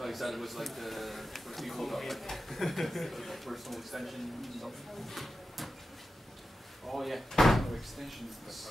No, you said it was like the, for people who got like personal extension something. Oh yeah, no extensions. So,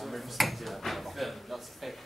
Um, yeah, yeah, That's fake.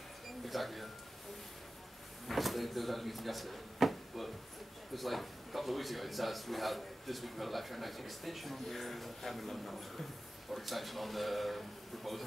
exactly, yeah. They, they was at a meeting yesterday, but it was like a couple of weeks ago, it says we had, this week we had a lecture, next week Extension on the or extension on the proposal.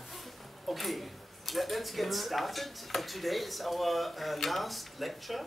Okay, let, us get started. Uh, today is our uh, last lecture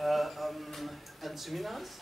um, and seminars.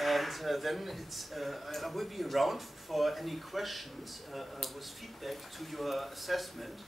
And uh, then it's, uh, I, will be around for any questions uh, uh, with feedback to your assessment.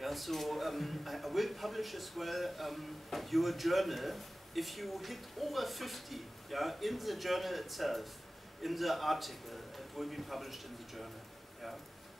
Yeah, so um, I, I will publish as well um, your journal. If you hit over 50 yeah, in the journal itself, in the article, it will be published in the journal. Yeah.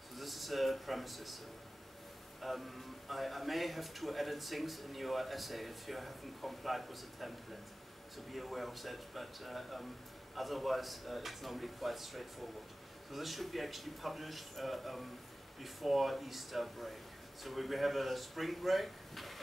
So this is a premises. So. Um, I, I may have to edit things in your essay if you haven't complied with the template. So be aware of that. But uh, um, otherwise, uh, it's normally quite straightforward. So this should be actually published uh, um, before Easter break. So we will have a spring break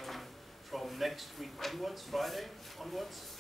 um, from next week onwards, Friday onwards.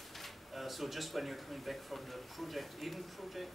Uh, so just when you're coming back from the Project Eden project,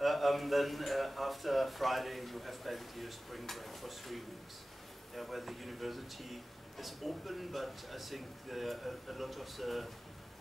uh, um, then uh, after Friday you have basically a spring break for three weeks, yeah, where the university is open, but I think the, a, a lot of the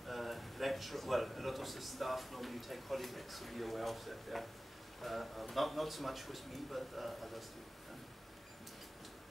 uh, lecture, well, a lot of the staff normally take holidays, so be aware of that. Yeah. Uh, uh, not not so much with me, but uh, others do.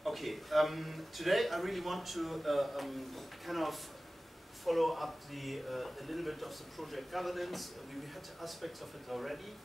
Okay, um, today I really want to uh, um, kind of follow up the uh, a little bit of the project governance. Uh, we, we had aspects of it already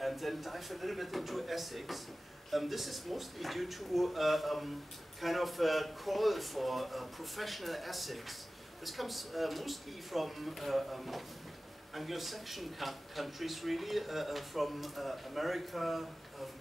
and then dive a little bit into ethics. Um, this is mostly due to uh, um, kind of a call for uh, professional ethics. This comes uh, mostly from uh, um, Anglo-Saxon countries, really, uh, uh, from America. Um,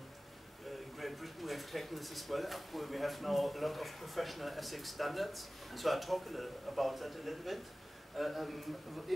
in Great Britain, we have taken this as well up, where we have now a lot of professional ethics standards. So I'll talk about that a little bit. Um,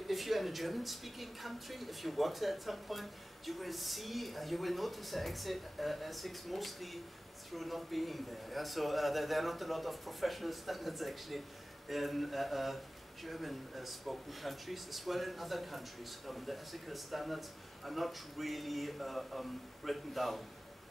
if you're in a German-speaking country, if you work there at some point, you will see, uh, you will notice the exit, uh, ethics mostly through not being there. Yeah? So uh, there, there, are not a lot of professional standards actually in uh, uh, German-spoken countries, as well in other countries. Um, the ethical standards are not really uh, um, written down.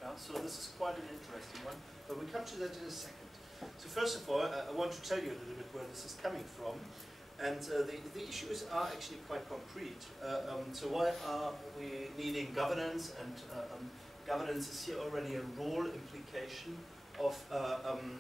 Yeah? So this is quite an interesting one, but we come to that in a second. So first of all, I want to tell you a little bit where this is coming from. And uh, the, the issues are actually quite concrete. Uh, um, so why are we needing governance? And uh, um, governance is here already a role implication of uh, um,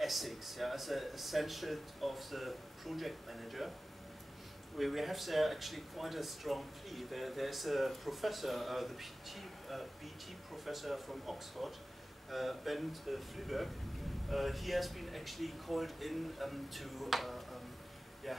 ethics yeah, as an essential of the project manager. We, we have there actually quite a strong plea. There, there's a professor, uh, the PT, uh, BT professor from Oxford, Ben Flyvbjerg. he has been actually called in um, to um, yeah,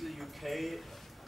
the UK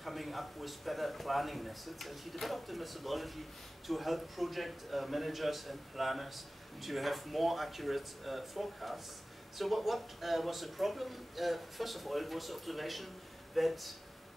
coming up with better planning methods. And he developed a methodology to help project uh, managers and planners to have more accurate uh, forecasts. So what, what uh, was the problem? Uh, first of all, it was the observation that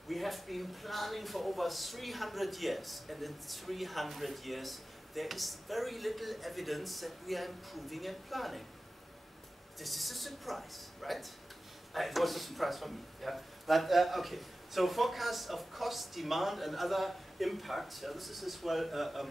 we have been planning for over 300 years, and in 300 years, there is very little evidence that we are improving in planning. This is a surprise, right? Uh, it was a surprise for me. Yeah. But uh, okay, so forecast of cost, demand, and other impacts. Yeah, this is as well uh, um,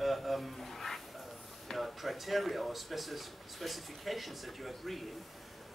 uh, um, uh, criteria or speci specifications that you are agreeing.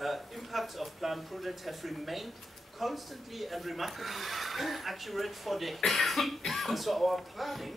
Uh, impacts of planned projects have remained constantly and remarkably inaccurate for decades. and so our planning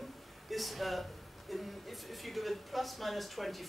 is uh, in, if, if you give it plus minus 20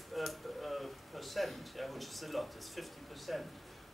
percent, yeah, which is a lot, it's 50 percent,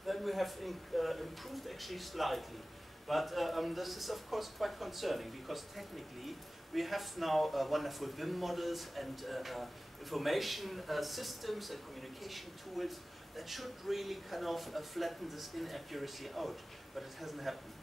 then we have in, uh, improved actually slightly. But uh, um, this is of course quite concerning because technically we have now uh, wonderful BIM models and uh, uh, information uh, systems and communication tools that should really kind of flatten this inaccuracy out, but it hasn't happened.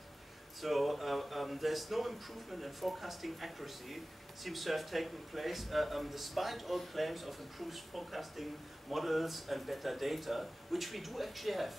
So um, there's no improvement in forecasting accuracy seems to have taken place um, despite all claims of improved forecasting models and better data, which we do actually have.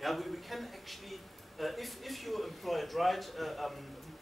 Yeah, we, we can actually, uh, if, if you employ it right, uh, um,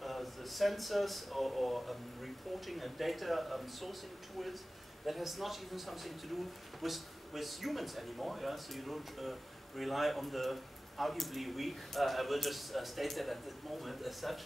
uh, the sensors or, or um, reporting and data um, sourcing tools, that has not even something to do with, with humans anymore, yeah, so you don't rely on the arguably weak. I will just state that at the moment as such,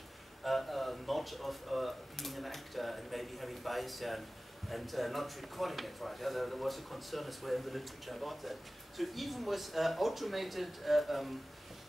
not of being an actor and maybe having bias and, and uh, not recording it right. Yeah, there, there was a concern as well in the literature about that. So even with uh, automated uh, um,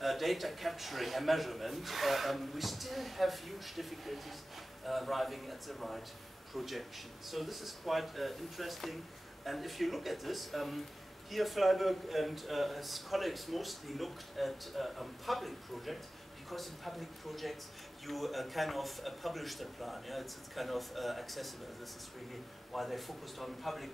uh, data capturing and measurement, uh, um, we still have huge difficulties uh, arriving at the right projection. So this is quite interesting. And if you look at this, um, here Flyvbjerg and his colleagues mostly looked at um, public projects because in public projects you uh, kind of uh, publish the plan. Yeah, it's, it's kind of uh, accessible. This is really why they focused on public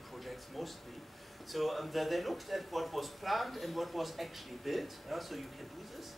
projects mostly. So um, they, they looked at what was planned and what was actually built. Yeah, so you can do this.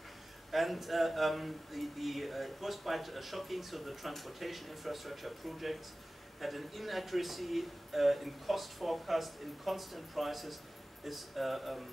And uh, um, the, the, uh, it was quite uh, shocking. So the transportation infrastructure projects had an inaccuracy uh, in cost forecast in constant prices. Is uh, um,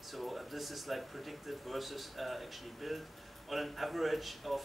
so uh, this is like predicted versus actually built on an average of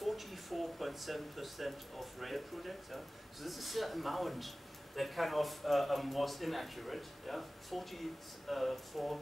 44.7% of rail projects. Yeah? So this is the amount that kind of uh, um, was inaccurate. Yeah, 44.7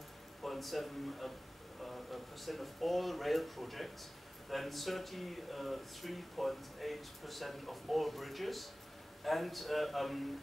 uh, uh, percent of all rail projects, then 33.8 percent of all bridges, and um,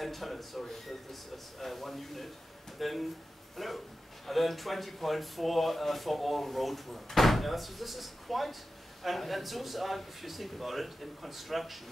and tunnels. Sorry, this is one unit. Then hello, and then 20.4 uh, for all road work. Yeah, so this is quite. And, and those are, if you think about it, in construction,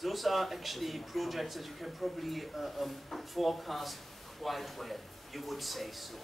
those are actually projects that you can probably uh, um, forecast quite well, you would say so.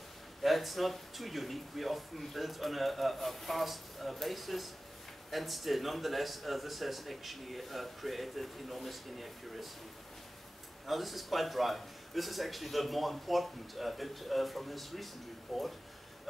Yeah, it's not too unique. We often build on a, a, a past uh, basis, and still, nonetheless, uh, this has actually uh, created enormous inaccuracy. Now, this is quite dry. This is actually the more important uh, bit uh, from this recent report.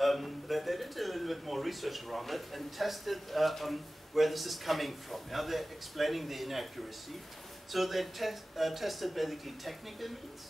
Um, they, they did a little bit more research around it and tested um, where this is coming from. Now they're explaining the inaccuracy. So they te uh, tested basically technical means,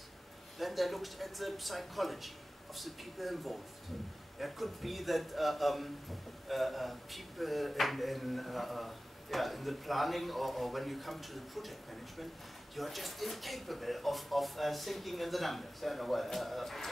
then they looked at the psychology of the people involved. It could be that uh, um, uh, uh people in, in, uh, uh, yeah, in the planning or, or, when you come to the project management, you're just incapable of, of thinking in the numbers. I know,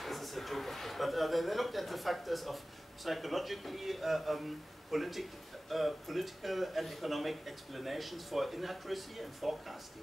this is a joke, of course. But they, they, looked at the factors of psychologically, um, politic, uh, political and economic explanations for inaccuracy and forecasting.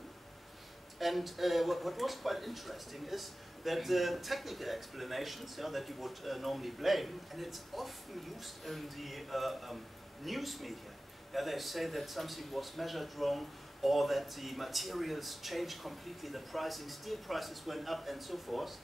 And uh, what, what, was quite interesting is that the technical explanations know, that you would uh, normally blame, and it's often used in the uh, um, news media. Yeah, they say that something was measured wrong, or that the materials changed completely, the pricing, steel prices went up, and so forth.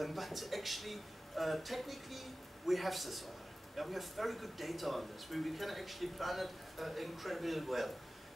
Um, but actually, uh, technically, we have this all. Yeah, we have very good data on this. We, we can actually plan it uh, incredibly well.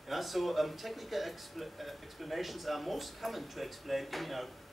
Yeah, so um, technical expl uh, explanations are most common to explain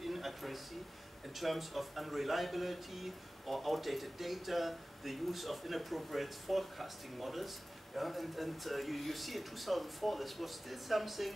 inaccuracy in terms of unreliability or outdated data, the use of inappropriate forecasting models. Yeah, and and uh, you, you see in 2004 this was still something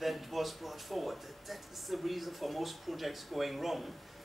that was brought forward. That, that is the reason for most projects going wrong.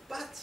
But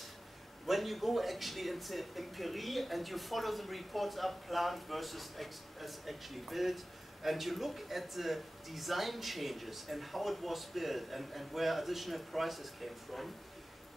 when you go actually into empiry and you follow the reports up planned versus ex as actually built, and you look at the design changes and how it was built and, and where additional prices came from,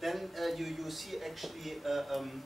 then uh, you, you see actually uh, um,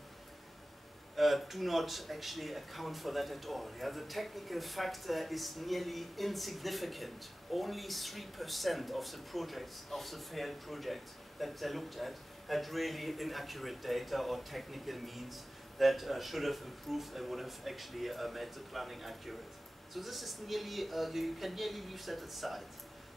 uh, do not actually account for that at all. Yeah? The technical factor is nearly insignificant. Only 3% of the projects, of the failed projects that they looked at had really inaccurate data or technical means that uh, should have improved and would have actually uh, made the planning accurate. So this is nearly, uh, you can nearly leave that aside.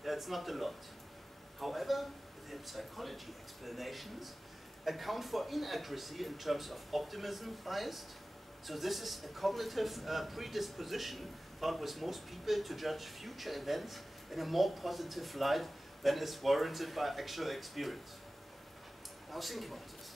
It's not a lot. However, the psychology explanations account for inaccuracy in terms of optimism bias. So this is a cognitive uh, predisposition found with most people to judge future events in a more positive light than is warranted by actual experience. Now think about this.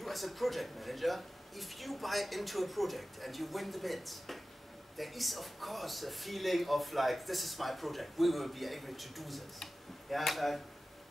You as a project manager, if you buy into a project and you win the bid, there is of course a feeling of like, this is my project, we will be able to do this. Yeah, uh,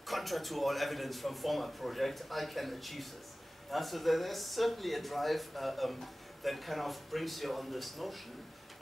contrary to all evidence from former projects, I can achieve this. Yeah, so there, there's certainly a drive uh, um, that kind of brings you on this notion.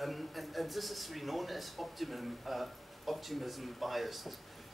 Um, and, and, this is really known as optimum, uh, optimism biased.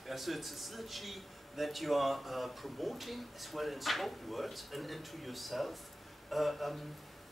Yeah, so it's essentially that you are uh, promoting, as well in spoken words and, and to yourself, uh, um,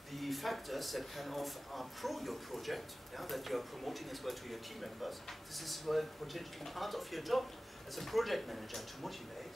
the factors that kind of are pro your project, yeah, that you are promoting as well to your team members. This is well potentially part of your job as a project manager to motivate.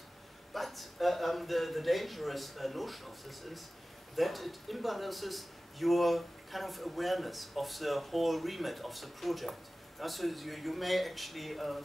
But uh, um, the, the dangerous uh, notion of this is that it imbalances your kind of awareness of the whole remit of the project. So you, you may actually uh,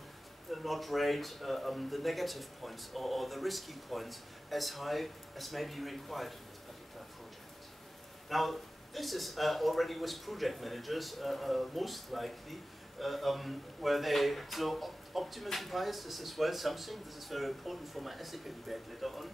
not rate uh, um, the negative points or, or the risky points as high as may be required in this particular project. Now, this is uh, already with project managers uh, uh, most likely, uh, um, where they, so op optimism bias is as well something, this is very important for my ethical debate later on,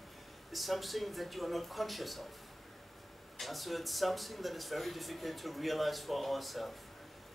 is something that you are not conscious of. So it's something that is very difficult to realize for ourselves.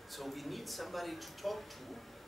So we need somebody to talk to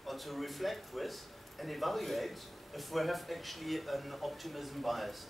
or to reflect with and evaluate if we have actually an optimism bias.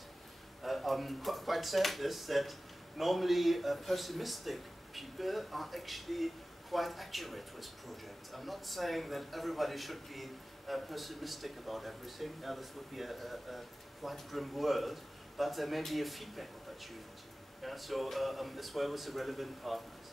Uh, um, qu quite sad is that normally uh, pessimistic people are actually quite accurate with projects. I'm not saying that everybody should be uh, pessimistic about everything. Now this would be a, a, a, quite grim world, but there may be a feedback opportunity. Yeah? So uh, um, as well with the relevant partners.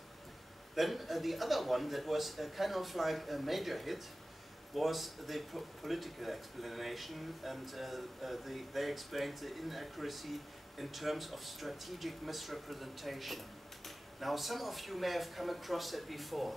Then uh, the other one that was uh, kind of like a major hit was the po political explanation, and uh, uh, the, they explained the inaccuracy in terms of strategic misrepresentation. Now, some of you may have come across that before,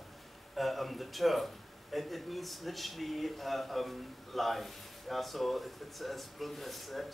uh, um, the term. It, it means literally uh, um, lying. Yeah, so it, it's as blunt as that.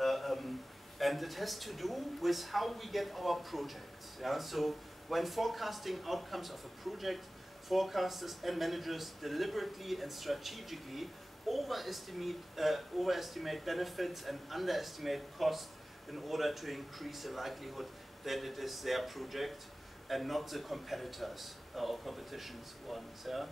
Uh, um, and it has to do with how we get our projects. Yeah? So when forecasting outcomes of a project, forecasters and managers deliberately and strategically overestimate, uh, overestimate benefits and underestimate costs in order to increase the likelihood that it is their project and not the competitors uh, or competition's ones, yeah,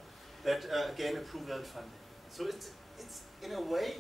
that uh, gain approval and funding. So it's, it's in a way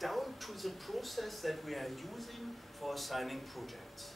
down to the process that we are using for assigning projects.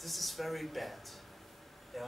This is very bad. Yeah?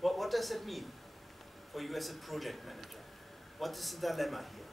What, what does it mean for you as a project manager? What is the dilemma here?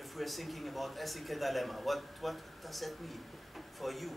If we're thinking about ethical dilemma, what, what does that mean for you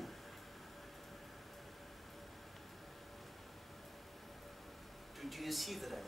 Do, do you see the dilemma?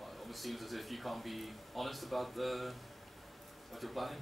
Well, it almost seems as if you can't be honest about the what you're planning.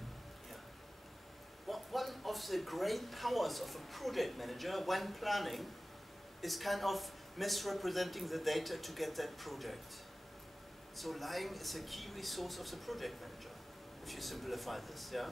One of the great powers of a project manager when planning is kind of misrepresenting the data to get that project. So lying is a key resource of the project manager, if you simplify this, yeah?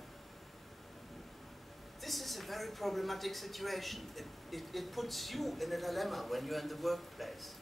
This is a very problematic situation. It, it, it puts you in a dilemma when you're in the workplace.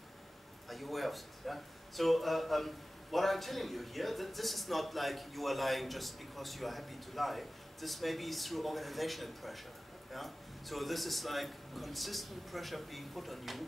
Are you aware of this? Yeah? So uh, um, what I'm telling you here, that this is not like you are lying just because you are happy to lie. This may be through organizational pressure. Yeah? So this is like consistent pressure being put on you.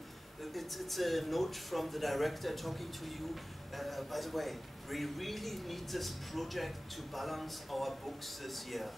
It's, it's a note from the director talking to you. Uh, by the way, we really need this project to balance our books this year.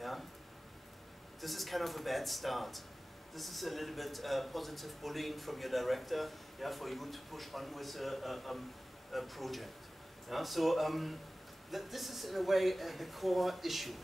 Yeah? this is kind of a bad start. This is a little bit uh, positive bullying from your director, yeah, for you to push on with a, a, um, a project. Yeah, so um, th this is in a way a, a core issue.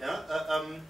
Yeah, uh, um,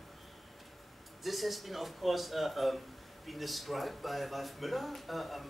this has been, of course, uh, um, been described by Ralf Müller. Uh, um,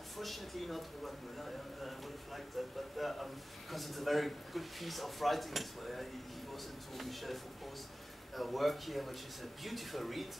unfortunately, not Robert Moehler. Yeah, I would have liked that, but uh, um, because it's a very good piece of writing as well. Yeah, he, he goes into Michel Foucault's uh, work here, which is a beautiful read.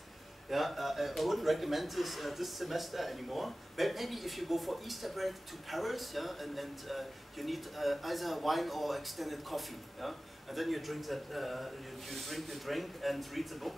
Yeah, uh, I wouldn't recommend this uh, this semester anymore. But maybe if you go for Easter break to Paris, yeah, and, and uh, you need uh, either wine or extended coffee, yeah, and then you drink that, uh, you, you, drink the drink and read the book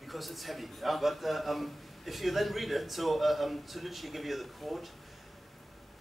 because it's heavy. Yeah, but um, if you then read it, so um, to literally give you the quote,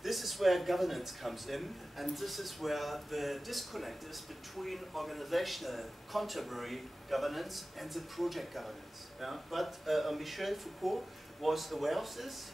this is where governance comes in, and this is where the disconnect is between organizational contemporary governance and the project governance. Yeah? But uh, uh, Michel Foucault was aware of this.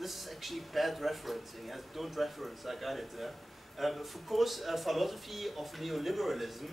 This is actually bad referencing. Don't reference I did there. Uh, Foucault's uh, philosophy of neoliberalism,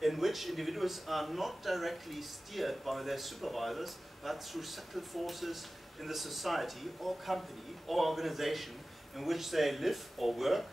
in which individuals are not directly steered by their supervisors, but through subtle forces in the society or company or organization in which they live or work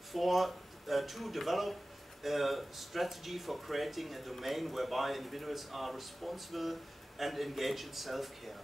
for, uh, to develop a strategy for creating a domain whereby individuals are responsible and engage in self-care.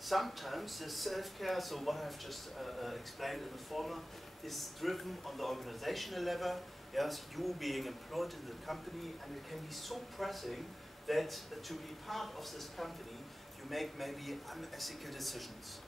Sometimes the self-care, so what I've just uh, uh, explained in the former, is driven on the organizational level, yes, you being employed in the company, and it can be so pressing that uh, to be part of this company, you make maybe unethical decisions.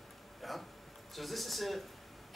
Yeah? So this is a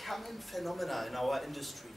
common phenomena in our industry.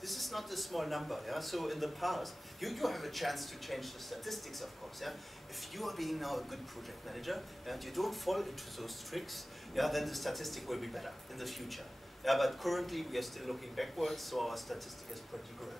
This is not a small number. Yeah? So in the past, you, you have a chance to change the statistics, of course. Yeah? If you are being now a good project manager and you don't fall into those tricks, yeah, then the statistic will be better in the future. Yeah, but currently we are still looking backwards, so our statistic is pretty good.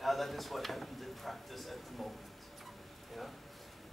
Yeah, that is what happens in practice at the moment. Yeah.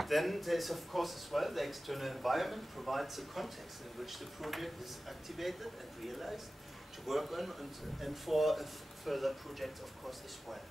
Then there's of course as well the external environment provides a context in which the project is activated and realized to work on and, and for further projects of course as well.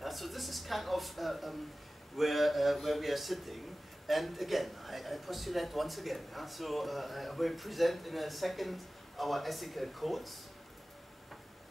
Yeah, so this is kind of uh, um, where, uh, where we are sitting. And again, I, I postulate once again, yeah, so uh, I will present in a second our ethical codes.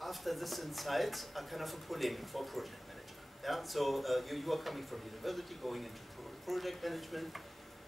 After this insight, a kind of a polemic for project manager. Yeah, so uh, you, you are coming from university, going into pro project management.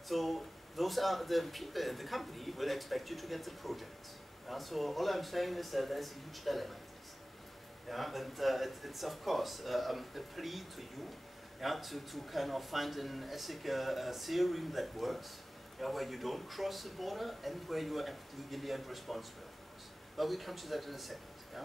So those are the people in the company will expect you to get the projects. Yeah, so all I'm saying is that there's a huge dilemma in this. Yeah, and uh, it, it's of course uh, um, a plea to you yeah, to, to kind of find an ethical uh, theorem that works, yeah, where you don't cross the border and where you are legally and responsible, of course. But we come to that in a second. Yeah?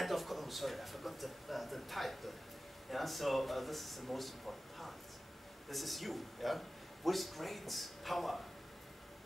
And of course, oh sorry, I forgot the, uh, the title. Yeah, so uh, this is the most important part. This is you. Yeah? With great power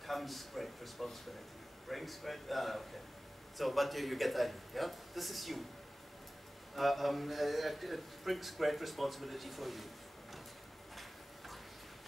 comes great responsibility. Brings great, ah, okay. So, but you, you get that, yeah? This is you. Uh, um, uh, it brings great responsibility for you.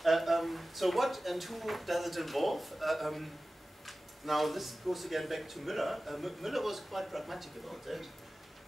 Uh, um, so what and who does it involve? Uh, um, now this goes again back to Müller. Uh, Müller was quite pragmatic about it.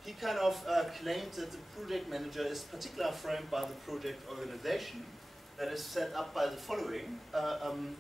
He kind of uh, claimed that the project manager is particularly framed by the project organization that is set up by the following. Um,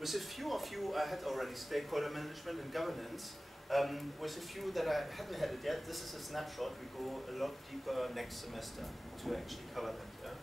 with a few of you, I had already stakeholder management and governance. Um, with a few that I haven't had it yet, this is a snapshot. We go a lot deeper next semester to actually cover that. Yeah?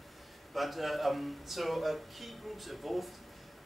But uh, um, so uh, key groups involved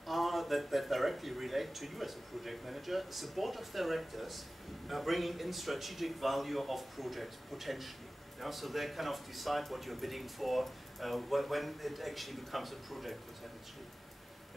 are that, that directly relate to you as a project manager, support of directors, uh, bringing in strategic value of projects potentially. So they kind of decide what you're bidding for uh, when, it actually becomes a project potentially.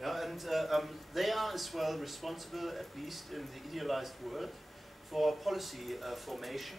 Yeah, and uh, um, they are as well responsible, at least in the idealized world, for policy uh, formation.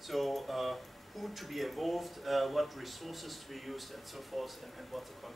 So uh, who to be involved, uh, what resources to be used, and so forth, and, and what the.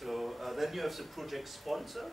So uh, then you have the project sponsor,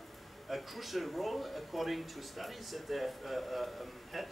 a crucial role according to studies that they have uh, um, had.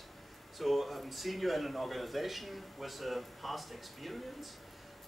So um, senior in an organization with a past experience,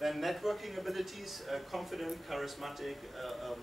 then networking abilities, confident, charismatic, um,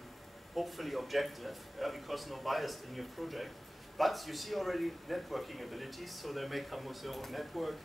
hopefully objective, because no bias in your project. But you see already networking abilities, so they may come with their own network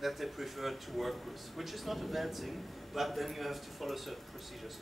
that they prefer to work with, which is not a bad thing, but then you have to follow certain procedures.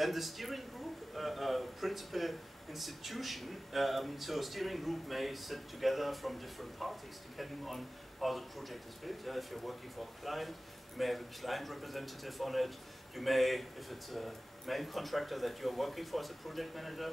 Then the steering group, uh, uh, principal institution, um, so steering group may sit together from different parties depending on how the project is built. Yeah, if you're working for a client, you may have a client representative on it. You may, if it's a main contractor that you're working for as a project manager,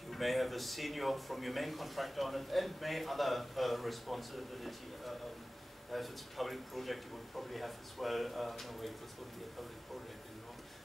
you may have a senior from your main contractor on it, and may other uh, responsibility. Uh, um, if it's a public project, you would probably have as well. Uh, no, wait, this wouldn't be a public.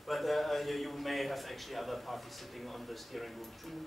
But uh, uh, you, you, may have actually other parties sitting on the steering group too.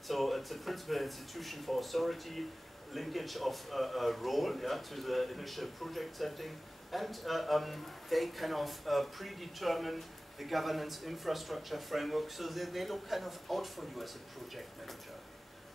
So it's a principal institution for authority, linkage of uh, role yeah, to the initial project setting, and um, they kind of predetermine the governance infrastructure framework, so they, they look kind of out for you as a project manager.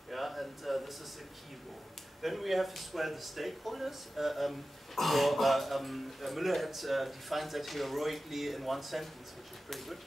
Yeah, and uh, this is a key role. Then we have as well the stakeholders. Uh, um, so, uh, um, uh, Müller had uh, defined that heroically in one sentence, pretty good.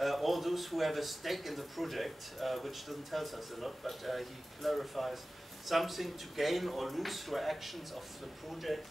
Uh, all those who have a stake in the project, which doesn't tell us a lot, but he clarifies something to gain or lose through actions of the project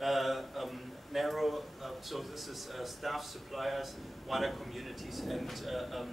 uh, um, narrow, uh, so this is uh, staff, suppliers, wider communities, and uh, um,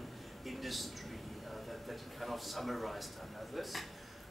industry uh, that, that he kind of summarized under this.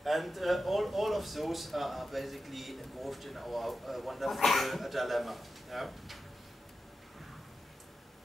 And uh, all, all of those are, basically involved in our wonderful dilemma. Yeah?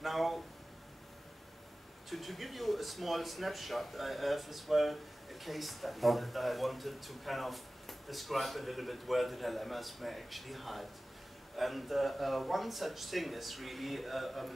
now, to, to give you a small snapshot, I have as well a case study Oh. that I wanted to kind of describe a little bit where the dilemmas may actually hide. And uh, uh, one such thing is really, uh, um,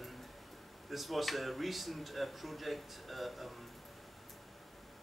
this was a recent uh, project uh, um,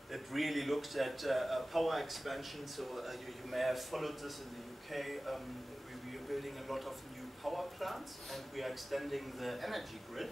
that really looked at uh, power expansion. So uh, you, you may have followed this in the UK. Um, we, we are building a lot of new power plants and we are extending the energy grid.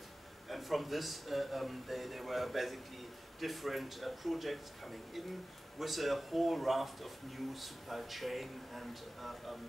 And from this, uh, um, they, they were basically different uh, projects coming in with a whole raft of new supply chain and uh, um,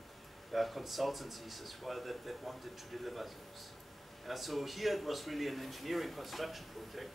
uh, consultancies as well that, that wanted to deliver those. So here it was really an engineering construction project.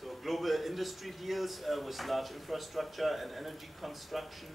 So global industry deals uh, with large infrastructure and energy construction.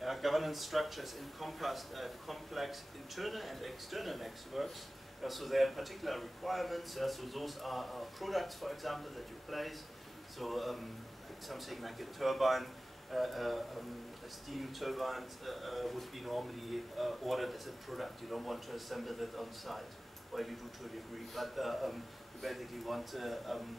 Uh, governance structures encompassed uh, complex internal and external networks. Uh, so there are particular requirements. Uh, so those are, are products, for example, that you place. So um, something like a turbine, uh, uh, um, a steam turbine uh, uh, would be normally uh, ordered as a product. You don't want to assemble it on site, well you do to a degree, but uh, um, you basically want uh, um,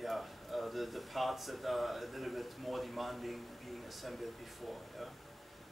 yeah, uh, the, the parts that are a little bit more demanding being assembled before. Yeah?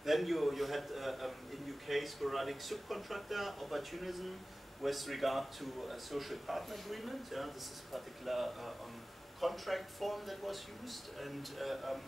Then you, you had uh, um, in UK sporadic subcontractor opportunism with regard to a social partner agreement. Yeah? This is a particular uh, um, contract form that was used and uh, um,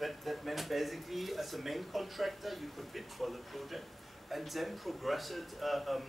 that, that meant basically as a main contractor you could bid for the project and then progress it uh, um,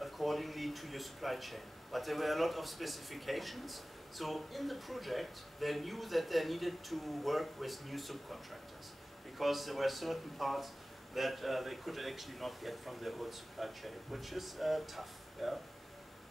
accordingly to your supply chain. But there were a lot of specifications so in the project, they knew that they needed to work with new subcontractors because there were certain parts that uh, they could actually not get from their old supply chain, which is uh, tough. Yeah.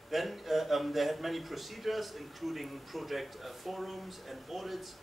Then uh, um, they had many procedures, including project uh, forums and audits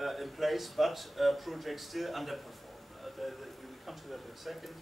uh, in place, but uh, projects still underperform. Uh, the, the, we will come to that in a second.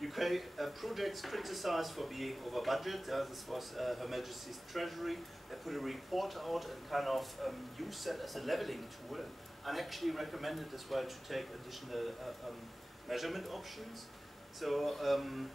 UK uh, projects criticized for being over budget. This was Her Majesty's Treasury. They put a report out and kind of um, used that as a leveling tool and actually recommended as well to take additional um, measurement options. So um,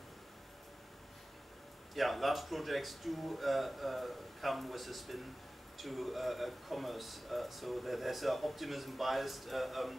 yeah, large projects do uh, uh, come with a spin to uh, commerce. So there, there's an optimism biased um,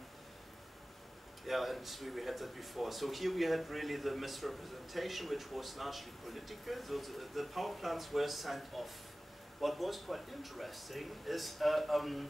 yeah, and we, we had that before. So here we had really the misrepresentation, which was largely political. So the, the power plants were signed off. What was quite interesting is uh, um,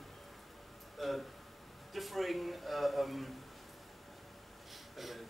uh, differing. Uh, um,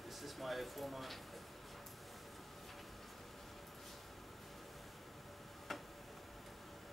is this my former?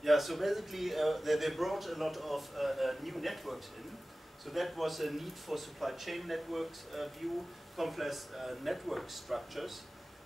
Yeah, so basically uh, they, they brought a lot of uh, uh, new networks in. So that was a need for supply chain networks uh, view, complex uh, network structures.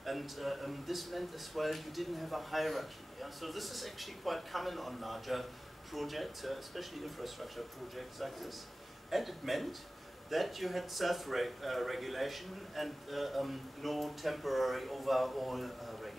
And uh, um, this meant as well you didn't have a hierarchy. Yeah? So this is actually quite common on larger projects, uh, especially infrastructure projects like this. And it meant that you had self-regulation and uh, um, no temporary overall uh, regulation.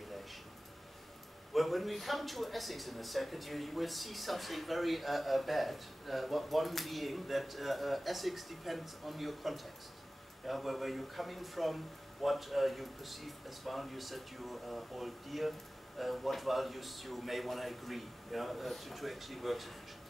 When we come to ethics in a second, you, you will see something very uh, uh, bad. Uh, one being that uh, uh, ethics depends on your context, yeah, where, where you're coming from, what you perceive as values that you hold dear, what values you may want to agree yeah, to, to actually work sufficiently.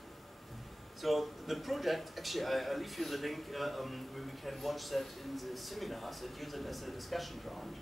So the project, actually I, I leave you the link uh, um, where we can watch that in the seminars and use it as a discussion ground.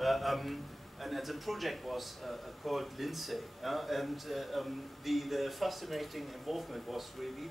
Uh, um, and, and the project was uh, uh, called Lindsey. Uh, and uh, um, the, the fascinating involvement was really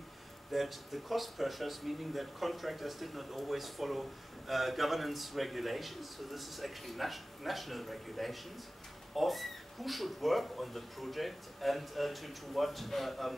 that the cost pressures, meaning that contractors did not always follow uh, governance regulations, so this is actually nat- national regulations, of who should work on the project and uh, to, to what uh, um,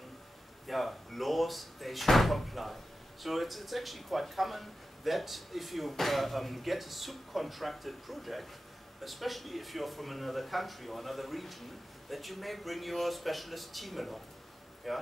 yeah, laws they should comply. So it's, it's actually quite common that if you uh, um, get a subcontracted project, especially if you're from another country or another region, that you may bring your specialist team along. Yeah.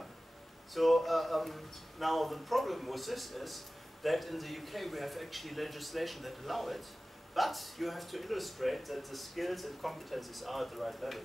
So uh, um, now the problem with this is that in the UK we have actually legislation that allow it, but you have to illustrate that the skills and competencies are at the right level,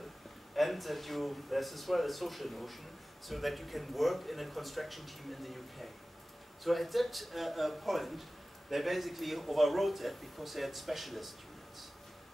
and that you there's as well a social notion, so that you can work in a construction team in the UK. So at that uh, uh, point, they basically overrode that because they had specialist units.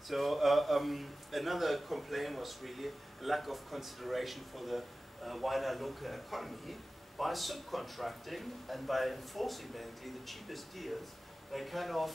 So uh, um, another complaint was really a lack of consideration for the uh, wider local economy, by subcontracting and by enforcing basically the cheapest deals, they kind of,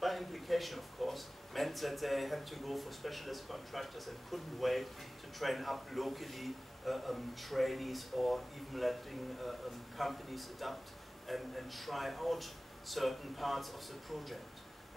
by implication of course, meant that they had to go for specialist contractors and couldn't wait to train up locally uh, um, trainees or even letting uh, um, companies adapt and, and try out certain parts of the project.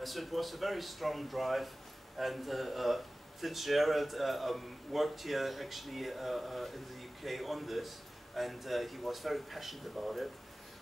Uh, so it was a very strong drive and uh, uh, Fitzgerald uh, um, worked here actually in the UK on this and he was very passionate about it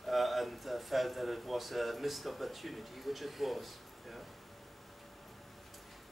and felt that it was a missed opportunity, which it was. Yeah.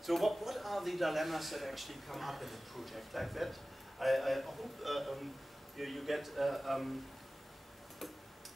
So what, what are the dilemmas that actually come up in a project like that? I, I hope uh, um, you, you, get uh, um,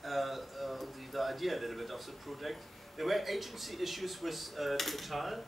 uh, the, the idea a little bit of the project. There were agency issues with Total,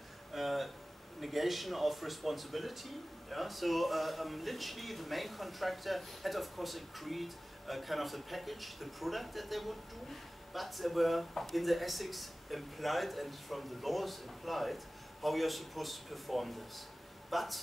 negation of responsibility. Yeah? So uh, um, literally the main contractor had of course agreed uh, kind of the package, the product that they would do, but there were in the ethics implied and from the laws implied how you're supposed to perform this. But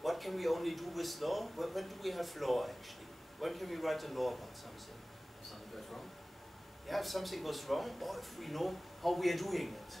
what can we only do with law? When, when do we have law actually? When can we write a law about something? If something goes wrong? Yeah, if something goes wrong, or if we know how we are doing it.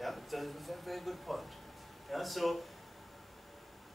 Yeah, that's a very, very good point. Yeah, so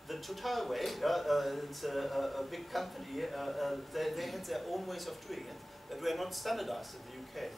the Total way, yeah, uh, it's a, a, big company, uh, uh, they, they had their own ways of doing it that were not standardized in the UK.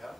Yeah?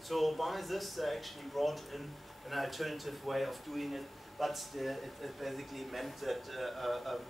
So by this they actually brought in an alternative way of doing it, but the, it, it, basically meant that uh, uh, um,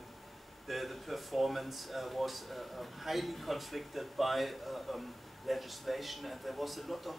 the, the performance uh, was um, highly conflicted by um, legislation and there was a lot of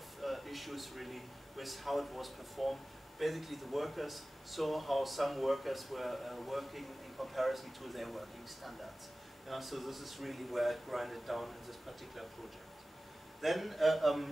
issues really with how it was performed basically the workers saw how some workers were uh, working in comparison to their working standards. So this is really where it grinded down in this particular project. Then uh, um,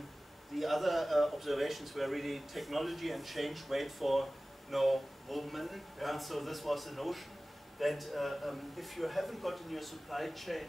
the other uh, observations were really technology and change wait for no movement. Yeah, so this was the notion that uh, um, if you haven't got in your supply chain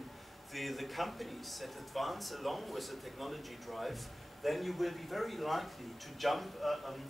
the, the companies that advance along with the technology drive, then you will be very likely to jump uh, um,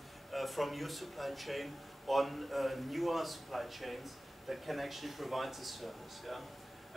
from your supply chain on uh, newer supply chains that can actually provide the service. Yeah?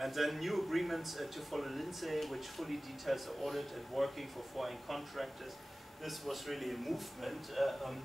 And then new agreements uh, to follow Lindsey, which fully details the audit and working for foreign contractors. This was really a movement uh, um,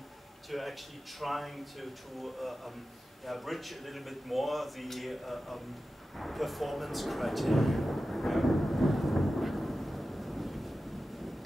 to actually trying to, to uh, um, yeah, bridge a little bit more the uh, um, performance criteria. Yeah?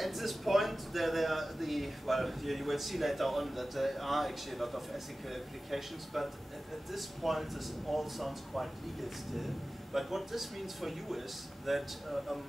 At this point, there, there are the, well, you, you, will see later on that there are actually a lot of ethical implications, but at, at, this point, this all sounds quite legal still. But what this means for you is that uh, um,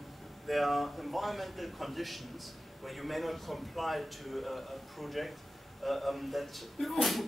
there are environmental conditions where you may not comply to a, project uh, um, that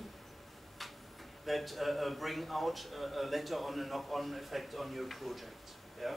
that uh, uh bring out later on a knock-on effect on your project. Yeah.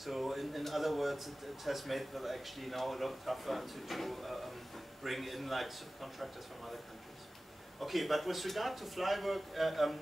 So in, in other words, it, it, has made it actually now a lot tougher to, to uh, um, bring in like subcontractors from other countries. Okay, but with regard to Flyvbjerg, uh, um,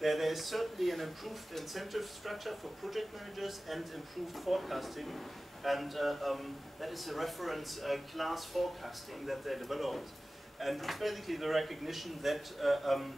there, there is certainly an improved incentive structure for project managers and improved forecasting. And uh, um, that is a reference uh, class forecasting that they developed. And it's basically the recognition that uh, um,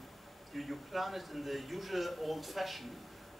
you, you plan it in the usual old fashion,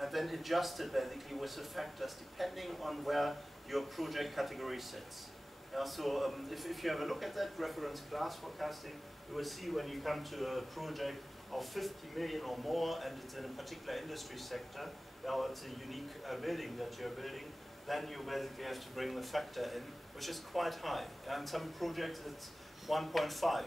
and then adjust it basically with the factors depending on where your project category sits. Yeah, so um, if, if you have a look at that reference class forecasting, you will see when you come to a project of 50 million or more and it's in a particular industry sector, now it's a unique uh, building that you're building, then you basically have to bring the factor in, which is quite high. And some projects it's 1.5,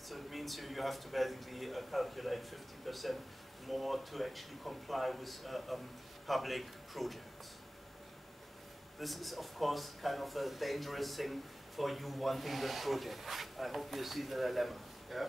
so it means you, you have to basically uh, calculate 50% more to actually comply with uh, um, public projects. This is, of course, kind of a dangerous thing for you wanting the project. I hope you see the dilemma. Yeah?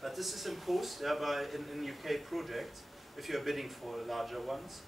But this is imposed yeah, by in, in UK projects, if you're bidding for larger ones,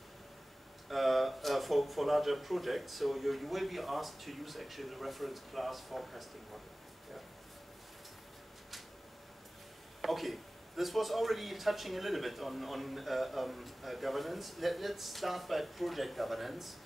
uh, uh, for, for larger projects, so you, you will be asked to use actually the reference class forecasting model. Okay, this was already touching a little bit on, on uh, um, uh, governance. Let, us start by project governance.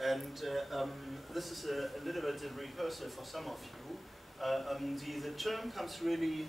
And uh, um, this is a, a, little bit a rehearsal for some of you. Uh, um, the, the term comes really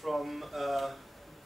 from uh,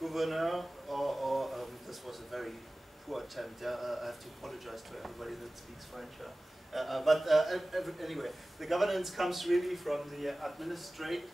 governor, or, or um, this was a very poor attempt. I have to apologize to everybody that speaks French. Uh, but anyway, the governance comes really from the administrate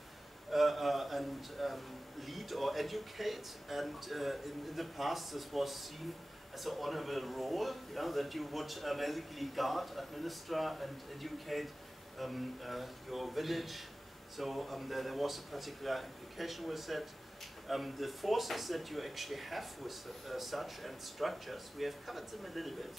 and um, lead or educate. And uh, in, in the past, this was seen as an honorable role, yeah, that you would uh, basically guard, administer, and educate um, uh, your village. So um, there, there was a particular implication with that. Um, the forces that you actually have with uh, such and structures, we have covered them a little bit,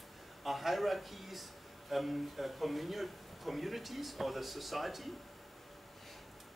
are hierarchies, um, uh, communi- communities or the society.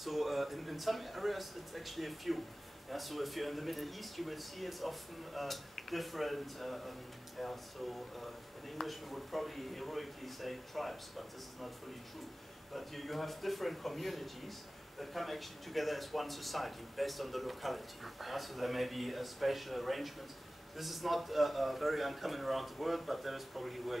So uh, in, in some areas it's actually a few. Yeah, so if you're in the Middle East, you will see it's often uh, different. Uh, um, yeah, so uh, in English we would probably heroically say tribes, but this is not fully true. But you, you have different communities that come actually together as one society based on the locality. Yeah, so there may be uh, spatial arrangements. This is not uh, very uncommon around the world, but that is probably where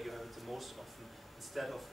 you have it the most often, instead of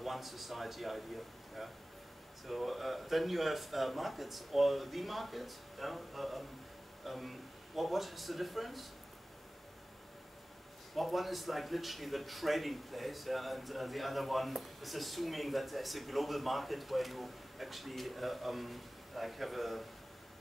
one society idea. Yeah. So uh, then you have uh, markets or the market. Yeah. Uh, um, um, what what is the difference? What one is like literally the trading place, yeah, and uh, the other one is assuming that there's a global market where you actually uh, um, like have a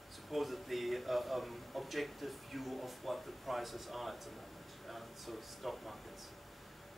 supposedly uh, um, objective view of what the prices are at the moment. Yeah? So stock markets.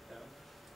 Yeah?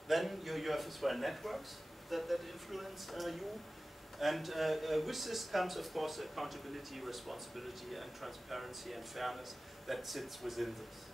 Then you, you have as well networks that, that influence you. And uh, uh, with this comes, of course, accountability, responsibility, and transparency and fairness that sits within this.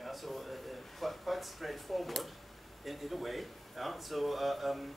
Yeah, so uh, uh, quite, quite straightforward in, in a way. Yeah, so uh, um,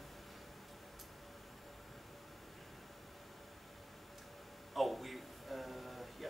oh, we uh, yeah.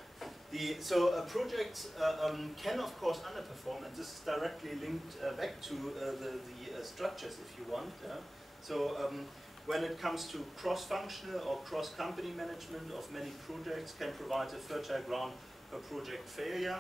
The so a project uh, um, can of course underperform, and this is directly linked back to the the structures, if you want. Yeah? So um, when it comes to cross-functional or cross-company management of many projects, can provide a fertile ground for project failure.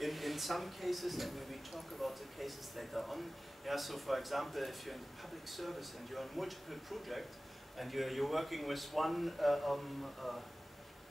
In in some cases, and we will talk about the cases later on. Yeah. So for example, if you're in the public service and you're on multiple projects, and you're you're working with one. Uh, um, uh,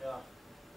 yeah,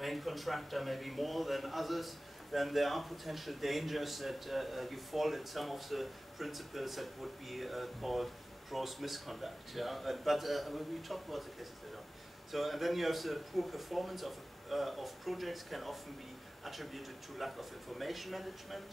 main contractor maybe more than others, then there are potential dangers that uh, uh, you fall in some of the principles that would be uh, called gross misconduct. Yeah, Uh, but uh, we talk about the cases later. on. So and then you have the poor performance of uh, of projects can often be attributed to lack of information management,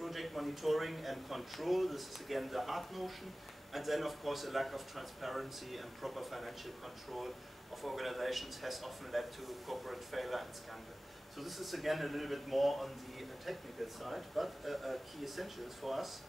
project monitoring and control. This is again the hard notion. And then, of course, a lack of transparency and proper financial control of organizations has often led to corporate failure and scandal. So this is again a little bit more on the uh, technical side, but uh, uh, key essentials for us.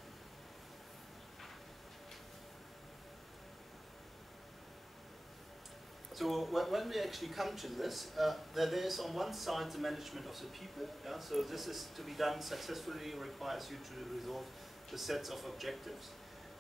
So when we actually come to this, uh, there is on one side the management of the people. Yeah? So this is to be done successfully requires you to resolve the sets of objectives.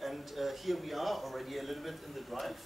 And uh, here we are already a little bit in the drive.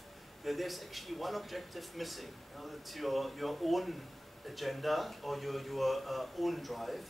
There's actually one objective missing. You know, that's your, your own agenda or your, your uh, own drive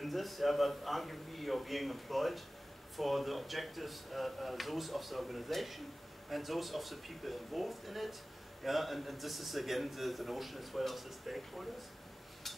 in this, yeah, but arguably you're being employed for the objectives, uh, uh, those of the organization and those of the people involved in it. Yeah, and, and this is again the, the notion as well of the stakeholders.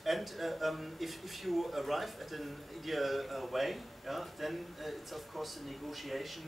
And uh, um, if, if you arrive at an ideal uh, way, yeah, then uh, it's of course a negotiation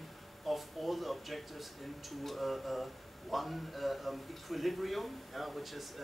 of all the objectives into uh, uh, one uh, um, equilibrium, yeah, which is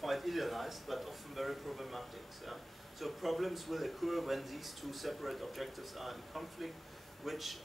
quite idealized but often very problematic. Yeah. So problems will occur when these two separate objectives are in conflict, which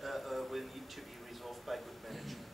will need to be resolved by good management.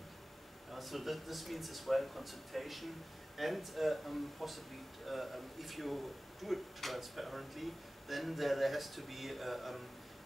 So this means as well consultation and uh, um, possibly uh, um, if you do it transparently, then there, there has to be uh, um,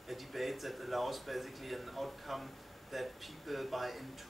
a debate that allows basically an outcome that people buy into,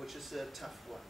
which is a tough one.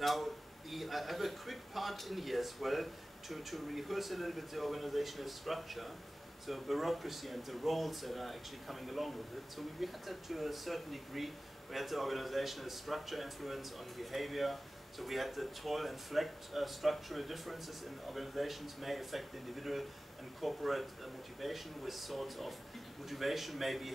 Now, the, I have a quick part in here as well to, to rehearse a little bit the organizational structure, so bureaucracy and the roles that are actually coming along with it. So we, we had that to a certain degree. We had the organizational structure influence on behavior. So we had the tall and flat uh, structural differences in organizations may affect individual and corporate uh, motivation with sorts of motivation may be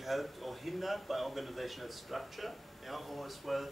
helped or hindered by organizational structure, yeah, or as well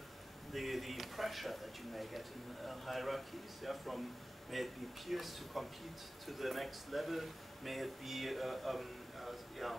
the, the pressure that you may get in uh, hierarchies, yeah, from may it be peers to compete to the next level, may it be, uh, um, uh, yeah,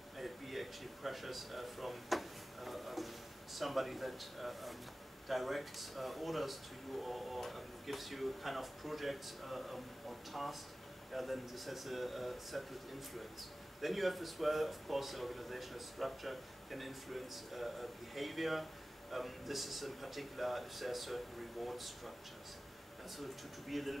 may it be actually pressures uh, from uh, um, somebody that uh, um, directs uh, orders to you or, or um, gives you kind of projects uh, um, or tasks, yeah, then this has a, a separate influence. Then you have as well, of course, the organizational structure can influence uh, behavior. Um, this is in particular if there are certain reward structures. And so to, to be a little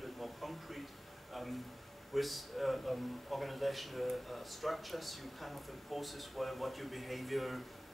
bit more concrete, um, with uh, um, organizational uh, structures, you kind of impose as well what your behavior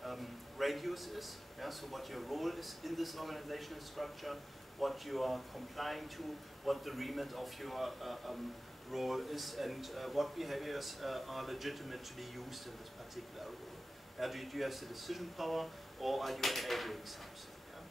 um, radius is, yeah, so what your role is in this organizational structure, what you are complying to, what the remit of your uh, um, role is, and uh, what behaviors uh, are legitimate to be used in this particular role. Uh, do, you, do you have the decision power, or are you enabling something? Yeah?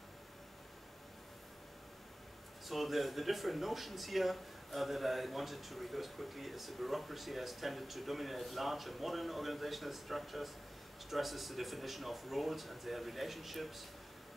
So the, the different notions here uh, that I wanted to rehearse quickly is the bureaucracy has tended to dominate large and modern organizational structures, stresses the definition of roles and their relationships.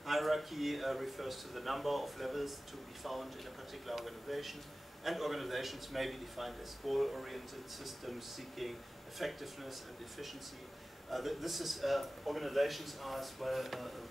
Hierarchy uh, refers to the number of levels to be found in a particular organization, and organizations may be defined as goal-oriented systems seeking effectiveness and efficiency. Uh, th this is, uh, organizations are as well, uh, um,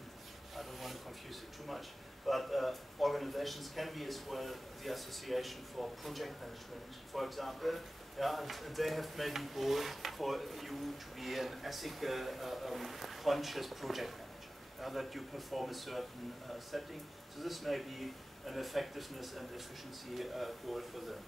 I don't want to confuse you too much, but uh, organizations can be as well the Association for Project Management, for example, yeah, and, and they have maybe goals for you to be an ethical, uh, um, conscious project manager, yeah, that you perform a certain uh, setting. So this may be an effectiveness and efficiency uh, goal for them.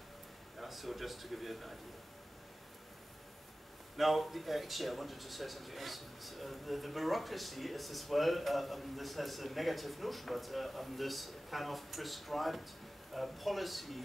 Yeah, so just to give you an idea. Now, the, uh, actually, I wanted to say something else. Uh, the, the, bureaucracy is as well, uh, um, this has a negative notion, but um, this kind of prescribed policy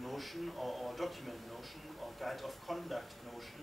notion or, or, document notion guide of conduct notion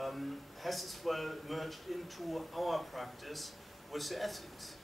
um, has as well merged into our practice with the ethics.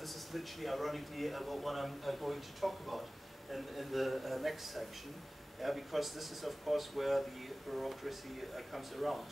this is literally, ironically, what I'm going to talk about in, in the next section, because this is, of course, where the bureaucracy comes around.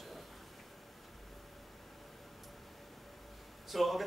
So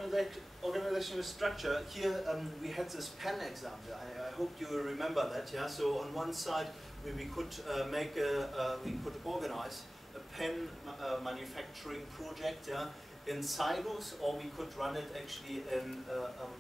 organizational structure, here um, we had this pen example. I, I, hope you remember that. Yeah. So on one side we, we could uh, make a, uh, we could organize a pen uh, manufacturing project yeah, in silos, or we could run it actually in uh, um,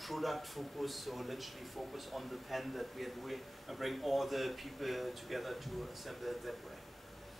product focus, so literally focus on the pen that we are doing and bring all the people together to assemble it that way.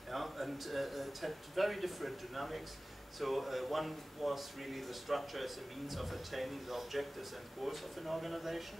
Yeah, and uh, it had very different dynamics. So uh, one was really the structure as a means of attaining the objectives and goals of an organization.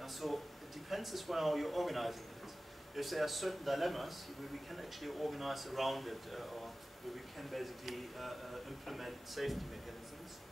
And so it depends as well how you're organizing it. If there are certain dilemmas, we, we can actually organize around it, uh, or we can basically uh, uh implement safety mechanisms.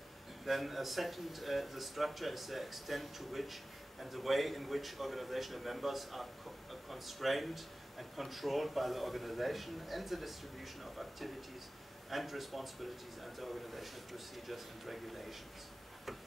Then second, uh, the structure is the extent to which and the way in which organizational members are co constrained and controlled by the organization and the distribution of activities and responsibilities and the organizational procedures and regulations.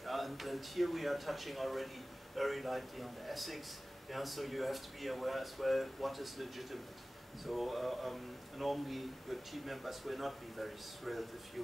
Uh, and, and, here we are touching already very lightly on the ethics. Yeah, so you have to be aware as well what is legitimate. So uh, um, normally your team members will not be very thrilled if you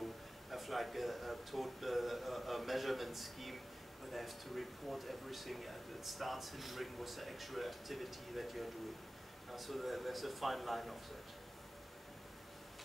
have like a, a total uh, a measurement scheme where they have to report everything and it starts hindering with the actual activity that you're doing. Uh, so there, there's a fine line of that.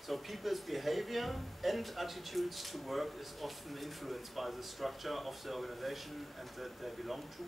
So people's behavior and attitudes to work is often influenced by the structure of the organization and that they belong to,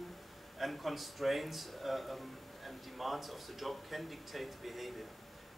and constraints uh, um, and demands of the job can dictate behavior.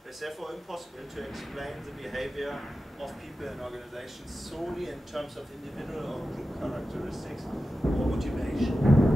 It's therefore impossible to explain the behavior of people in organizations solely in terms of individual or group characteristics or motivation.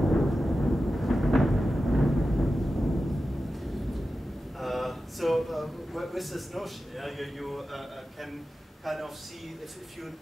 so um, with this notion, yeah, you, you uh, uh, can kind of see if, if you,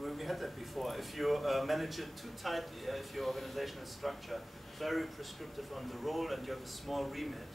we had that before, if you uh, manage it too tightly, uh, if your organizational structure is very prescriptive on the role and you have a small remit,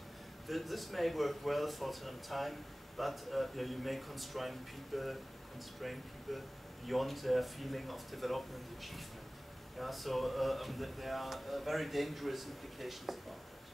this may work well for some time, but uh, you, know, you may constrain people, constrain people beyond their feeling of development achievement. Yeah, so uh, um, th there are very dangerous implications about that.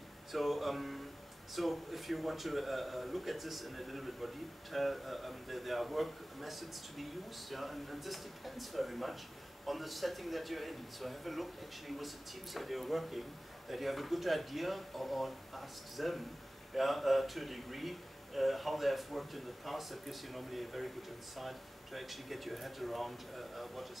so, um, so if you want to uh, uh, look at this in a little bit more detail, uh, um, there, there, are work methods to be used, yeah, and, and, this depends very much on the setting that you're in. So have a look actually with the teams that you're working, that you have a good idea, or, or ask them, yeah, uh, to a degree, uh, how they have worked in the past. That gives you normally a very good insight to actually get your head around uh, what is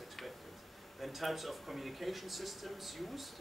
expected. Then types of communication systems used.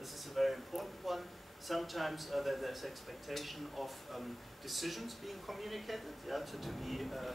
This is a very important one. Sometimes uh, there, there's expectation of um, decisions being communicated, yeah, to, to be uh,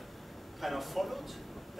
kind of followed.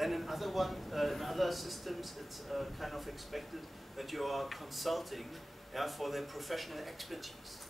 Then in other one, uh, in other systems, it's uh, kind of expected that you are consulting yeah, for their professional expertise.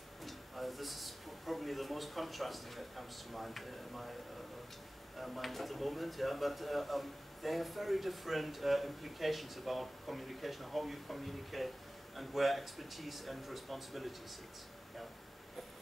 Uh, this is pr- probably the most contrasting that comes to mind uh, my uh, uh, mind at the moment. Yeah, but um, they have very different implications about communication, how you communicate, and where expertise and responsibility sits. Yeah.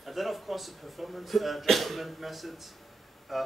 And then, of course, the performance judgment methods.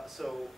So,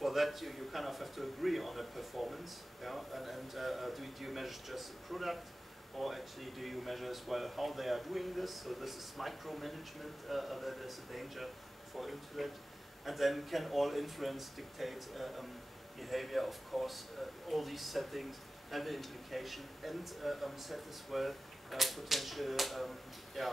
for that, you, you kind of have to agree on a performance. Yeah. And, and uh, uh, do, do you measure just the product, or actually do you measure as well how they are doing this? So this is micromanagement. Uh, uh, that is a danger for internet. And then can all influence dictate uh, um, behavior? Of course, all these settings have an implication and um, set as well potential um, yeah,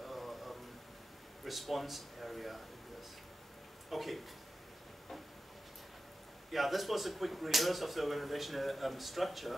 um, response area in this. Okay. Yeah, this was a quick rehearse of the organizational um, structure.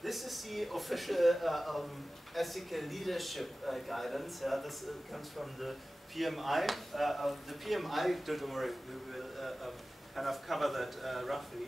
This is the official uh, um, ethical leadership uh, guidance. Yeah, this uh, comes from the PMI. Uh, um, the PMI, don't worry, we will uh, um, kind of cover that uh, roughly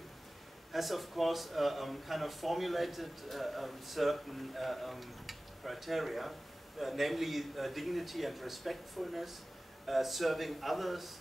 has of course um, kind of formulated um, certain criteria, namely dignity and respectfulness, serving others,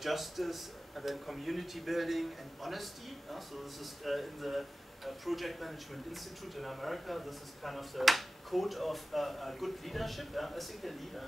justice, and then community building and honesty. Uh, so this is uh, in the uh, Project Management Institute in America. This is kind of the code of uh, uh, good leadership, uh, ethical leader.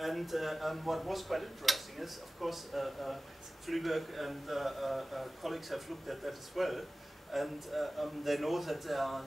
And um, what was quite interesting is, of course, Flyvbjerg and colleagues have looked at that as well, and um, they know that there are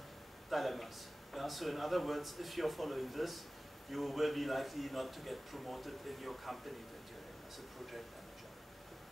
dilemmas. Yeah? So in other words, if you're following this, you will be likely not to get promoted in your company that you're in as a project.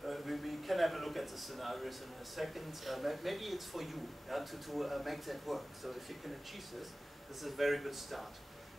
Uh, we, we can have a look at the scenarios in a second. Uh, maybe it's for you yeah, to, to uh, make that work. So if you can achieve this, this is a very good start.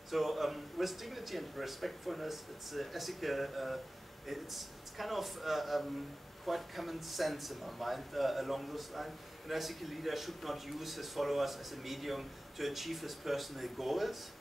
So um, with dignity and respectfulness, it's uh, ethical. Uh, it's it's kind of uh, um, quite common sense in my mind along those lines. An ethical leader should not use his followers as a medium to achieve his personal goals.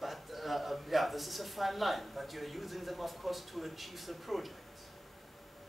But um, yeah, this is a fine line. But you're using them, of course, to achieve the project.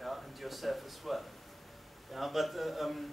Yeah, and yourself as well. Yeah, but uh, um,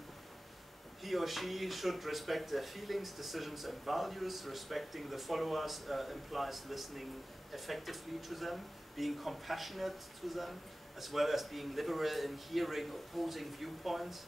he or she should respect their feelings, decisions, and values. Respecting the followers uh, implies listening effectively to them, being compassionate to them, as well as being liberal in hearing opposing viewpoints.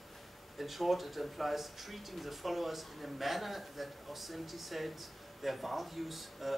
In short, it implies treating the followers in a manner that authenticates their values uh,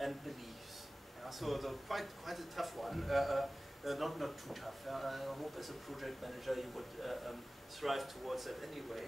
and beliefs. Yeah, so the quite quite a tough one. Uh, uh, not not too tough. Uh, I hope as a project manager you would uh, um, strive towards that anyway.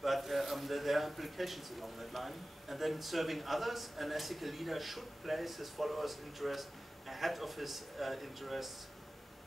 But uh, um, there, there are implications along that line. And then serving others, an ethical leader should place his followers' interests ahead of his uh, interests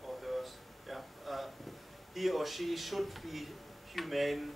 or hers. Yeah. Uh, he or she should be humane.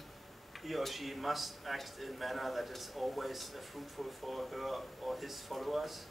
He or she must act in manner that is always uh, fruitful for her or his followers.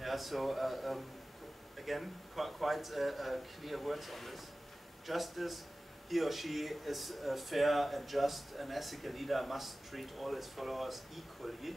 Yeah. So uh, um, again, quite, quite clear words on this. Justice he or she is uh, fair and just, an ethical leader must treat all his followers equally,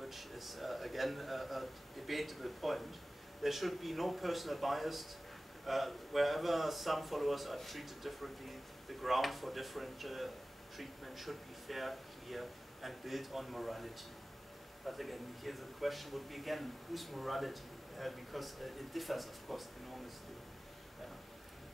which is uh, again a, a debatable point. There should be no personal bias. Uh, wherever some followers are treated differently, the ground for different uh, treatment should be fair, clear, and built on morality. But again, here the question would be again, whose morality? Uh, because uh, it differs, of course, enormously. Yeah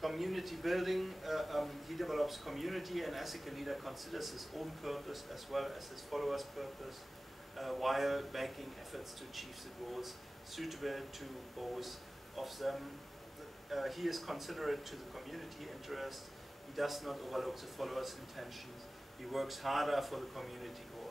community building, uh, um, he develops community and ethical leader considers his own purpose as well as his followers' purpose uh, while making efforts to achieve the goals suitable to both of them. Uh, he is considerate to the community interest. He does not overlook the followers' intentions. He works harder for the community goals.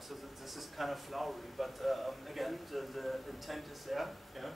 So th- this is kind of flowery, but uh, um, again, the, the intent is there. Yeah.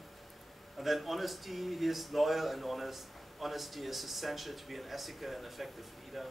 And then honesty, he is loyal and honest. Honesty is essential to be an ethical and effective leader.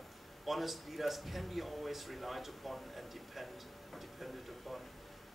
Honest leaders can be always relied upon and depend, depended upon.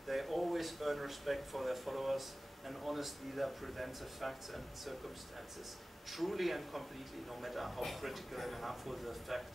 They always earn respect for their followers. An honest leader presents the facts and circumstances truly and completely, no matter how critical and harmful the fact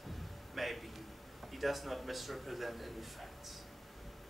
may be. He does not misrepresent any facts.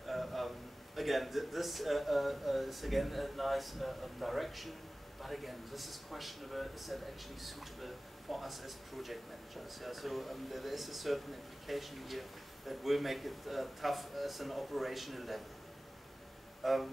Uh, um, again, th- this uh, uh, is again a nice um, direction, but again, this is questionable. Is that actually suitable for us as project managers? Yeah, so um, there is a certain implication here that will make it tough as an operational level. Um,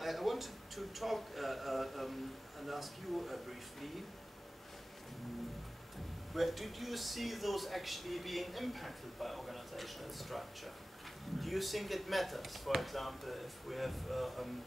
I, I wanted to talk um, and ask you briefly. Where, did you see those actually being impacted by organizational structure? Do you think it matters, for example, if we have uh, um,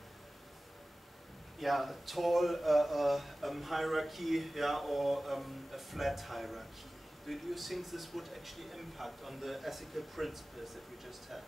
yeah, a tall uh, uh, um, hierarchy yeah, or um, a flat hierarchy? Do you think this would actually impact on the ethical principles that we just have?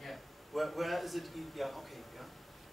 Yeah, Where, where is it? E- yeah, okay, yeah.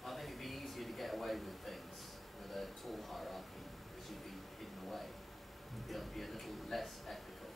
I think it'd be easier to get away with things with a tall hierarchy because you'd be hidden away. It'll be a little less ethical.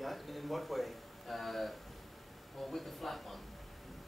Yeah, in, in what way? Uh, well, with the flat one,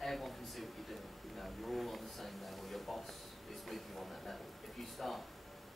everyone can see what you're doing. You know, you're all on the same level. Your boss is with you on that level. If you start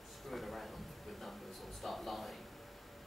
screwing around with numbers or start lying,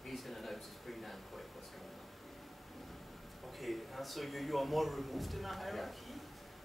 he's going to notice pretty damn quick what's going on. Okay, uh, so you, you are more removed in a hierarchy.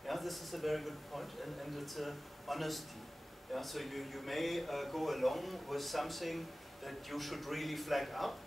Yeah, this is a very good point, and, and it's uh, honesty. Yeah, so you, you may uh, go along with something that you should really flag up.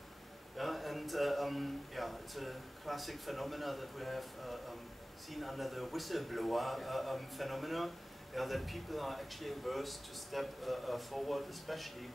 Yeah, and uh, um, yeah, it's a classic phenomena that we have uh, um, seen under the whistleblower uh, um, phenomena. Yeah, that people are actually averse to step uh, uh, forward, especially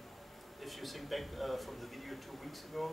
if you think back uh, from the video two weeks ago.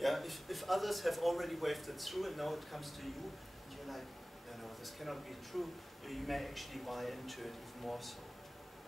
Yeah, if, if others have already waved it through and now it comes to you, and you're like, no, no, this cannot be true, you, you may actually buy into it even more so.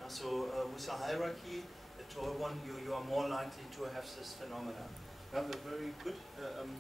Uh, so uh, with a hierarchy, a tall one, you, you are more likely to have this phenomenon. Yeah, but very good. Uh, um,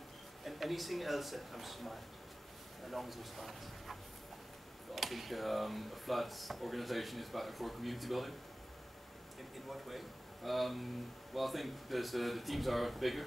and anything else that comes to mind along those lines? I think um, a flat organization is better for community building. In, in what way? Um, well, I think there's the, the teams are bigger,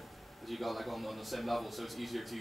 you got like on, on the same level, so it's easier to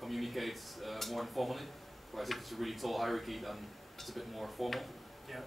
communicate uh, more informally. Whereas if it's a really tall hierarchy, then it's a bit more formal. Yeah.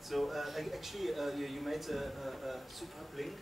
So uh, actually, uh, you, you made a, a, a superb link.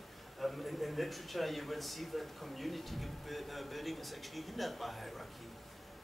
Um, in, in literature, you will see that community uh, building is actually hindered by hierarchy.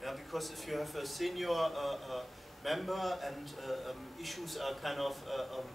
Yeah, because if you have a senior uh, uh, member and um, issues are kind of um,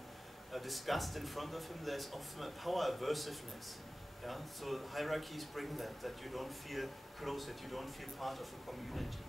discussed in front of him, there's often a power aversiveness. Yeah, so hierarchies bring that, that you don't feel close, that you don't feel part of a community.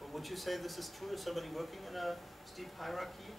But would you say this is true? Is somebody working in a steep hierarchy?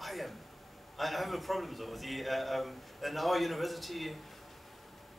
I am. I have a problem though. The uh, um, our university,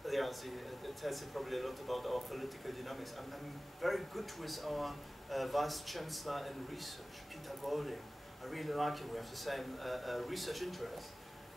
yeah, the, it tells you probably a lot about our political dynamics. I'm, I'm very good with our uh, vice chancellor in research, Peter Golding. I really like him. We have the same uh, uh, research interest.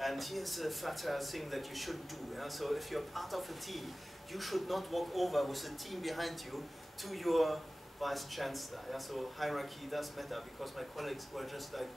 And here's a fatal thing that you should do. Yeah? So if you're part of a team, you should not walk over with the team behind you to your vice chancellor. Yeah? So hierarchy does matter because my colleagues were just like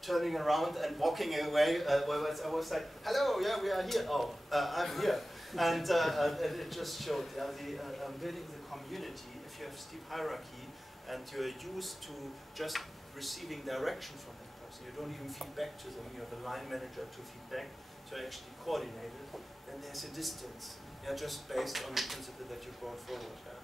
turning around and walking away. Uh, I was like, "Hello, yeah, we are here. Oh, uh, I'm here." And, uh, uh, and it just showed yeah, the uh, um, building the community. If you have steep hierarchy and you're used to just receiving direction from person, you don't even feed back to them. You have a line manager to feed back to actually coordinate it. Then there's a distance. Yeah, just based on the principle that you brought forward. Yeah.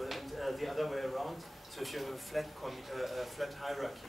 But and, uh, the other way around. So if you have a flat uh, a flat hierarchy,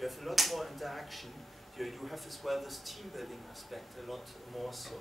you have a lot more interaction. You, you have as well this team building aspect a lot more so.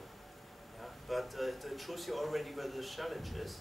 Yeah? But uh, it shows you already where the challenge is.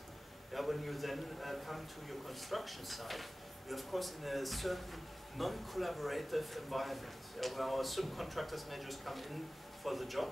Yeah, when you then uh, come to your construction site, you're of course in a certain non-collaborative environment yeah, where our subcontractors just come in for the job.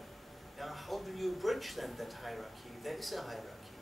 Yeah, how do you bridge then that hierarchy? There is a hierarchy.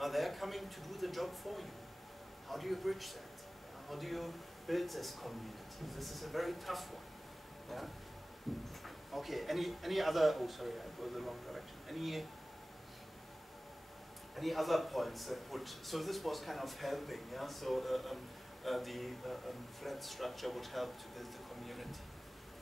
Now they are coming to do the job for you. How do you bridge that? How do you build this community? This is a very tough one. Yeah. Okay. Any any other? Oh, sorry, I go the wrong direction. Any any other points that would? So this was kind of helping. Yeah. So uh, um, uh, the uh, um, flat structure would help to build the community,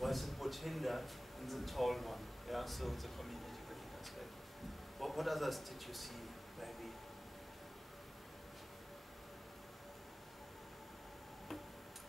would hinder in the tall one. Yeah. So the community building aspect. What what others did you see? Maybe.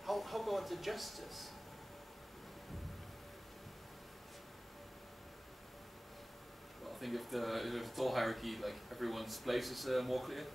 How, how about the justice? Well, I think if the if the tall hierarchy, like everyone's place is uh, more clear.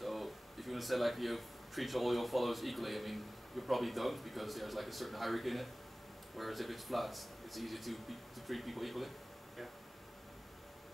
So if you want to say like you treat all your followers equally, I mean, you probably don't because there's like a certain hierarchy in it. Whereas if it's flat, it's easy to to treat people equally.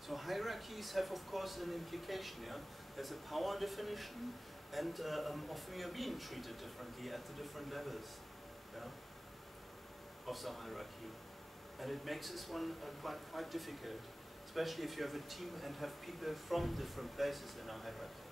So hierarchies have of course an implication, yeah? There's a power definition and uh, um, often you're being treated differently at the different levels, yeah? Of the hierarchy. And it makes this one uh, quite, quite difficult, especially if you have a team and have people from different places in a hierarchy,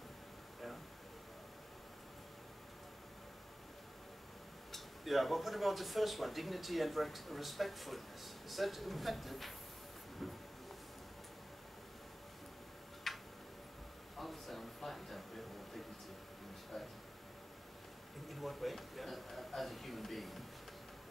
yeah? Yeah, but what about the first one, dignity and rex- respectfulness? Is that impacted? I would say on the flat, you have a bit more dignity and respect In, in what way? Yeah. a- a- as a human being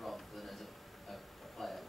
rather than as a, a, a player.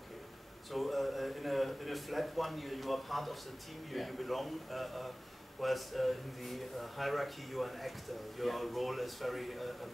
Okay. So uh, uh, in a in a flat one, you you are part of the team. You Yeah. you belong. Uh, uh, whereas uh, in the uh, hierarchy, you are an actor. Your Yeah. role is very uh, um,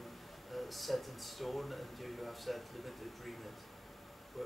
set in stone, and you, you have that limited agreement,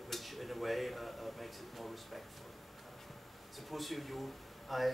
which in a way uh, uh, makes it more respectful. Suppose you you I.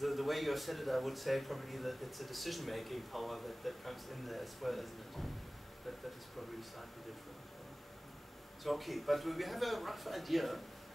The, the way you have said it, I would say probably that it's a decision-making power that, that comes in there as well, isn't it? That, that is probably slightly different. So okay, but we have a rough idea,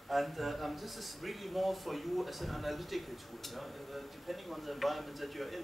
and uh, um, this is really more for you as an analytical tool. Uh, depending on the environment that you're in,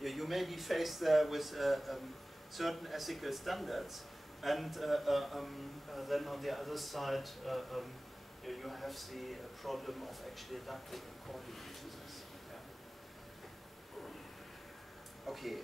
you, you may be faced uh, with uh, um, certain ethical standards, and uh, uh, um, uh, then on the other side, um, you, you have the problem of actually adapting accordingly to this. Yeah. Okay.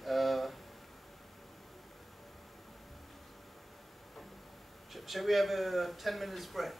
Shall we have a 10 minutes break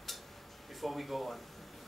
before we go on?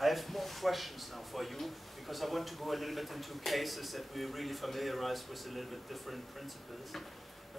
I have more questions now for you because I want to go a little bit into cases that we really familiarize with a little bit different principles.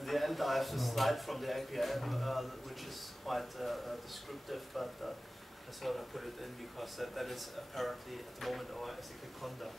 In the end, I have the slide from the APL, uh, which is quite uh, uh, descriptive, but uh, I thought I put it in because that, that is apparently at the moment our ethical conduct.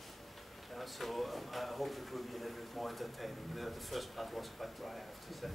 Yeah, so um, I hope it will be a little bit more entertaining. The, the first part was quite dry, I have to say.